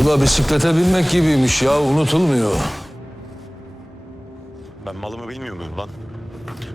Bu da bisiklete binmek gibiymiş ya unutulmuyor. Ben malımı bilmiyor muyum lan?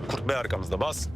Kurt Bey arkamızda bas.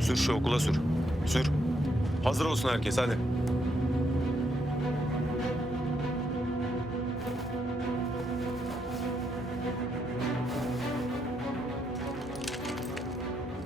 Sür şu okula sür. Sür. Hazır olsun herkes hadi.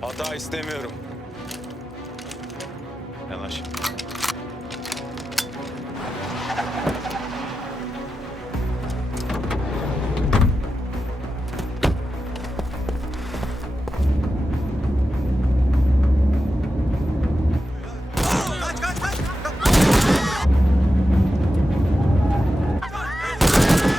Hata istemiyorum. Yanaş.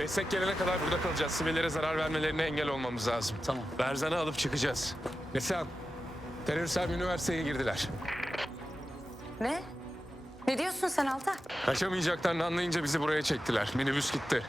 Destek gelene kadar burada kalacağız. Sivillere zarar vermelerine engel olmamız lazım. Tamam. Berzan'ı alıp çıkacağız. Neslihan, teröristler üniversiteye girdiler. Ne? Ne diyorsun sen Altay? Kaçamayacaklarını anlayınca bizi buraya çektiler. Minibüs gitti.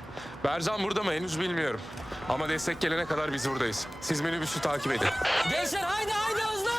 Berzan burada mı henüz bilmiyorum. Ama destek gelene kadar biz buradayız. Siz minibüsü takip edin. Gençler haydi haydi hızlı.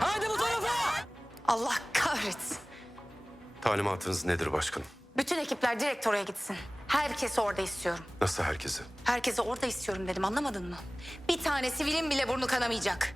Haydi bu tarafa. Allah kahretsin. Talimatınız nedir başkanım? Bütün ekipler direkt oraya gitsin. Herkesi orada istiyorum. Nasıl herkesi? Herkesi orada istiyorum dedim anlamadın mı? Bir tane sivilin bile burnu kanamayacak.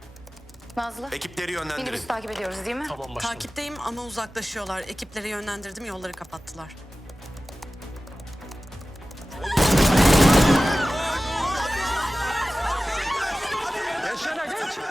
Nazlı. Ekipleri yönlendirin. Minibüs takip ediyoruz değil mi? Tamam. Takipteyim ama uzaklaşıyorlar. Ekipleri yönlendirdim, yolları kapattılar.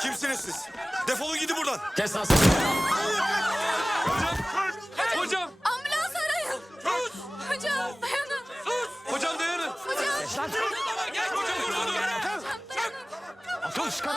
Kimsiniz siz? Defolun gidin buradan. Kes lan!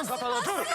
Dur çıkarın kapalı dur.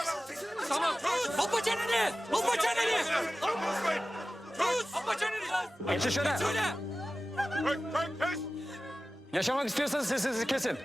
Tamam. Baba çeneni. Baba çeneni. Sus. Baba çeneni. Geçin şöyle. Yaşamak istiyorsanız sesinizi kesin.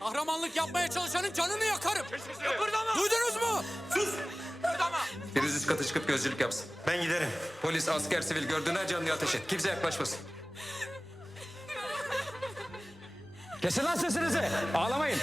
Kahramanlık yapmaya çalışanın canını yakarım. Duydunuz mu? Sus. Biriniz üst kata çıkıp gözcülük yapsın. Ben giderim. Polis, asker, sivil gördüğün her canlıya ateş et. Kimse yaklaşmasın. Kesin lan sesinizi. Ağlamayın.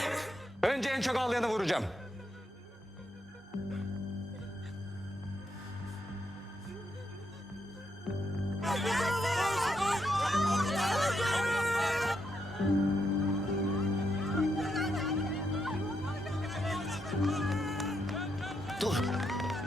Önce en çok ağlayanı vuracağım.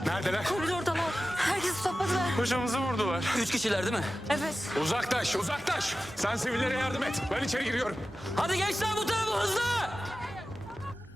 Neredeler? Koridordalar. Herkesi topladılar. Hocamızı vurdular. Üç kişiler değil mi? Evet. Uzaklaş, uzaklaş! Sen sivillere yardım et. Ben içeri giriyorum. Hadi gençler bu tarafa hızlı.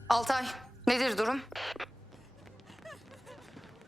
Altay nedir durum?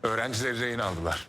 Öğrencileri rehin aldılar.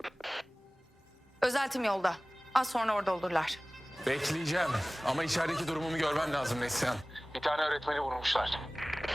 Özeltim yolda. Az sonra orada olurlar. Bekleyeceğim. Ama içerideki durumumu görmem lazım Neslihan. Bir tane öğretmeni vurmuşlar.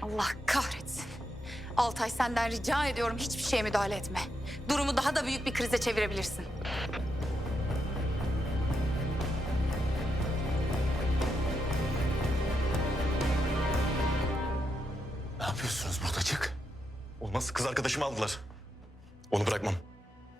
Allah kahretsin. Altay senden rica ediyorum hiçbir şeye müdahale etme. Durumu daha da büyük bir krize çevirebilirsin. Ne yapıyorsunuz burada çık? Olmaz kız arkadaşımı aldılar. Onu bırakmam.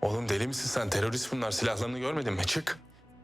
Oğlum deli misin sen? Terörist bunlar. Silahlarını görmedin mi? Çık.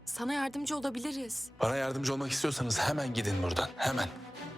Sana yardımcı olabiliriz. Bana yardımcı olmak istiyorsanız hemen gidin buradan. Hemen.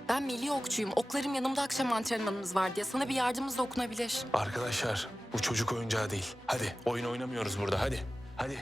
Ben milli okçuyum. Oklarım yanımda akşam antrenmanımız var diye. Sana bir yardımımız dokunabilir. Arkadaşlar bu çocuk oyuncağı değil. Hadi oyun oynamıyoruz burada. Hadi. Hadi.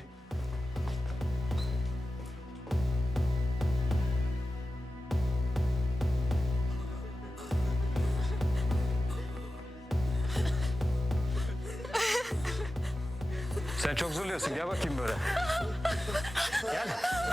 Sen çok zorluyorsun. Gel bakayım böyle.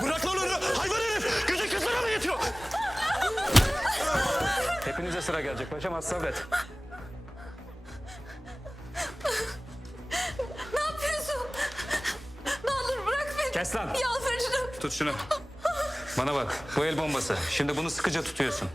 Bırak lan onu! Hayvan herif! Gücü kızlara mı yetiyor? Hepinize sıra gelecek. Paşam az sabret. Ne yapıyorsun? Ne olur bırak beni. Kes lan. Yalvarırım. Tut şunu. Bana bak, bu el bombası. Şimdi bunu sıkıca tutuyorsun.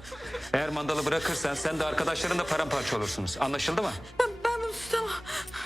Eğer mandalı bırakırsan sen de arkadaşların da paramparça olursunuz. Anlaşıldı mı? Ben, ben bunu tutamam.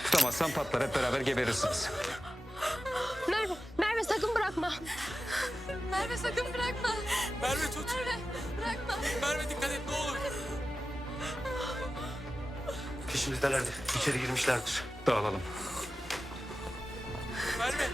Tutamazsan patlar, hep beraber geberirsiniz. Merve sakın bırakma. Merve tut. Merve bırakma. Merve dikkat et ne olur. Peşimizdelerdi. İçeri girmişlerdir. Dağılalım. Merve.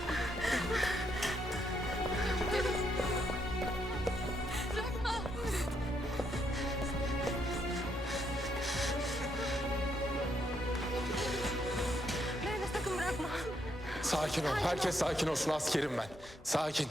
Sakin ol. Herkes sakin olsun. Askerim ben. Sakin.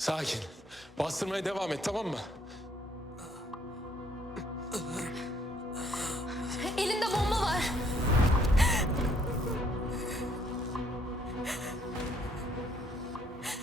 Sakin. Bastırmaya devam et tamam mı? Elinde bomba var.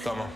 Tamam.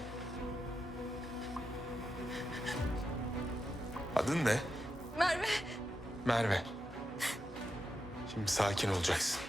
Adın ne? Merve. Merve. Şimdi sakin olacaksın.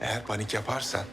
Eğer panik yaparsan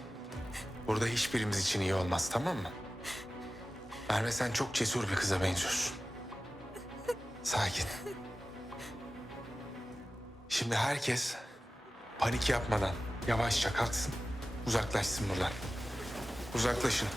burada hiçbirimiz için iyi olmaz tamam mı? Merve sen çok cesur bir kıza benziyorsun. Sakin. Şimdi herkes panik yapmadan yavaşça kalksın. Uzaklaşsın buradan. Uzaklaşın.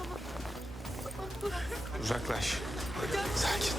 Uzaklaş. Sakin.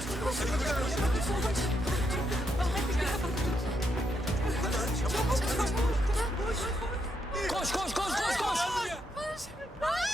Koş koş koş koş koş.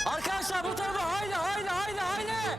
Arkadaşlar bu tarafa haydi haydi haydi haydi.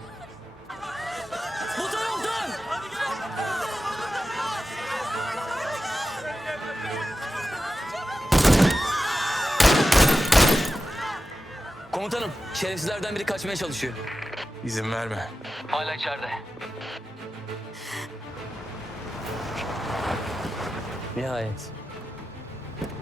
Komutanım, şerefsizlerden biri kaçmaya çalışıyor. İzin verme. Hala içeride. Nihayet.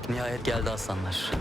Nihayet geldi aslanlar.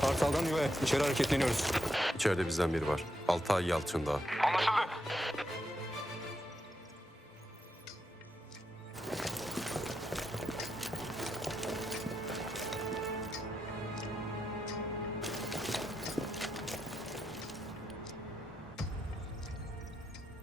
Kartal'dan yuva içeri hareketleniyoruz. İçeride bizden biri var. Altay Yalçın Dağı.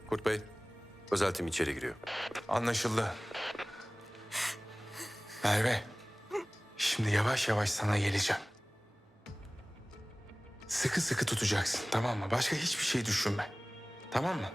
Kurt Bey, özel tim içeri giriyor. Anlaşıldı. Merve, şimdi yavaş yavaş sana geleceğim. Sıkı sıkı tutacaksın, tamam mı? Başka hiçbir şey düşünme. Tamam mı?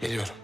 Geliyorum.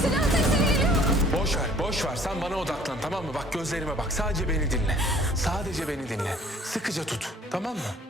Silah sesleri geliyor. Boş ver, boş ver. Sen bana odaklan, tamam mı? Bak gözlerime bak. Sadece beni dinle. Sadece beni dinle. Sıkıca tut, tamam mı?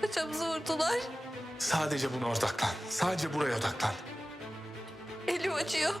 Paçamızı vurdular. Sadece buna odaklan. Sadece buraya odaklan. Elim acıyor.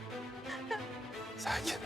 Sakin.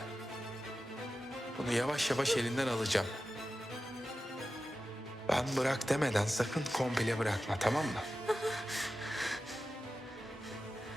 Bunu yavaş yavaş elinden alacağım. Ben bırak demeden sakın komple bırakma tamam mı?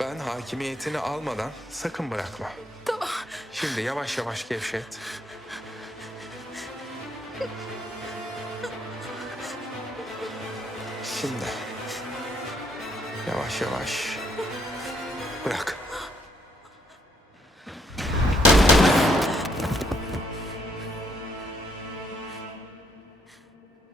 Ben hakimiyetini almadan sakın bırakma. Tamam. Şimdi yavaş yavaş gevşet. Şimdi yavaş yavaş bırak.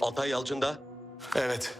Altay Yalçın Dağı. Evet.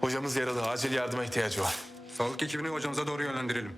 Hocamız yaralı. Acil yardıma ihtiyacı var. Sağlık ekibini hocamıza doğru yönlendirelim.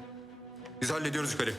Biz hallediyoruz yukarı.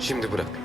Şimdi bırak.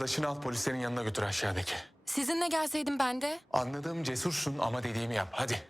Arkadaşını al polislerin yanına götür aşağıdaki. Sizinle gelseydim ben de. Anladığım cesursun ama dediğimi yap. Hadi.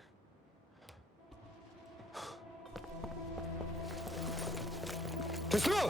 Teslim ol!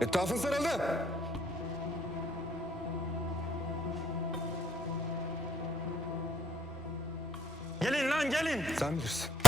Etrafın sarıldı. Gelin lan gelin. Sen bilirsin.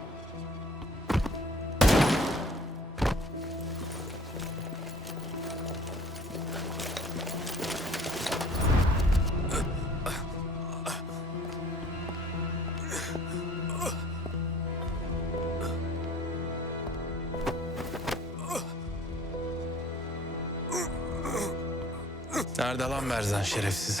Nerede lan Berzan şerefsiz?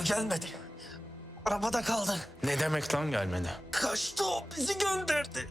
O gelmedi. Arabada kaldı. Ne demek lan gelmedi? Kaçtı o. Bizi gönderdi.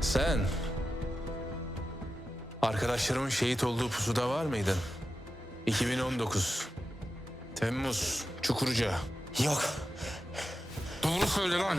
Sen arkadaşlarımın şehit olduğu pusuda var mıydın? 2019 Temmuz Çukurca. Yok. Doğru söyle lan.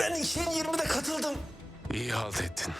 Ben 2020'de katıldım. İyi halt ettin.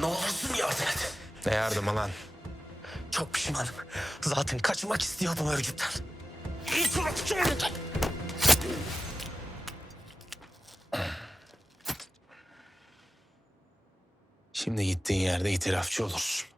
Ne olursun yardım et. Ne yardımı lan? Çok pişmanım. Zaten kaçmak istiyordum örgütten. İtiraf edin. Şimdi gittiğin yerde itirafçı olursun.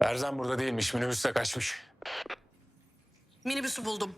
Berzan burada değilmiş, minibüste kaçmış. Minibüsü buldum.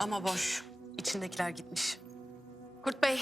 Ama boş. İçindekiler gitmiş. Kurt Bey,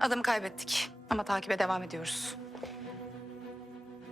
adamı kaybettik ama takibe devam ediyoruz.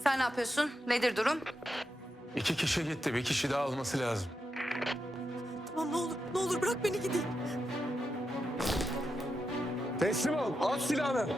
Sen ne yapıyorsun? Nedir durum? İki kişi gitti, bir kişi daha olması lazım. Tamam ne olur, ne olur bırak beni gideyim. Teslim ol, at silahını.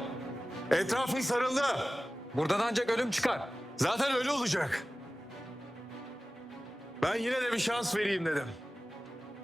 Etrafın sarıldı. Buradan ancak ölüm çıkar. Zaten öyle olacak. Ben yine de bir şans vereyim dedim.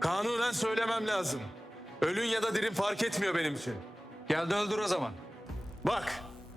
Kanunen söylemem lazım. Ölün ya da dirin fark etmiyor benim için. Gel de öldür o zaman. Bak,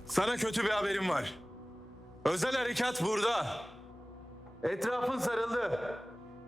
sana kötü bir haberim var. Özel harekat burada. Etrafın sarıldı.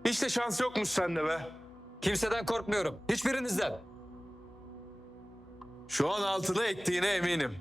Hiç de şans yokmuş sende be. Kimseden korkmuyorum. Hiçbirinizden. Şu an altına ettiğine eminim.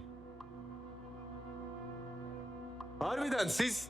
Harbiden siz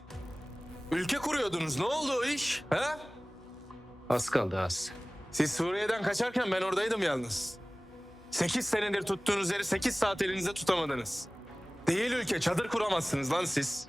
ülke kuruyordunuz. Ne oldu o iş? He? Az kaldı az. Siz Suriye'den kaçarken ben oradaydım yalnız. Sekiz senedir tuttuğunuz yeri sekiz saat elinizde tutamadınız. Değil ülke, çadır kuramazsınız lan siz.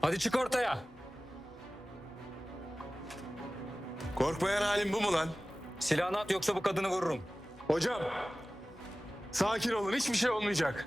Hadi çık ortaya. Korkmayan halim bu mu lan? Silahını at yoksa bu kadını vururum. Hocam, sakin olun, hiçbir şey olmayacak.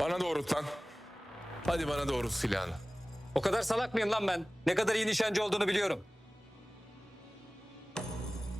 Bana doğrult lan. Hadi bana doğrult silahını. O kadar salak mıyım lan ben? Ne kadar iyi nişancı olduğunu biliyorum.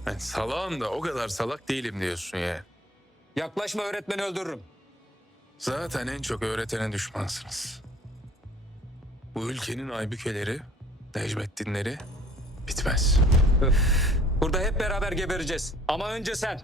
Ben salağım da o kadar salak değilim diyorsun ya. Yaklaşma öğretmeni öldürürüm. Zaten en çok öğretene düşmansınız. Bu ülkenin aybükeleri, Necmettinleri bitmez. Burada hep beraber gebereceğiz. Ama önce sen.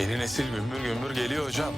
Yeni nesil gümbür gümbür geliyor hocam.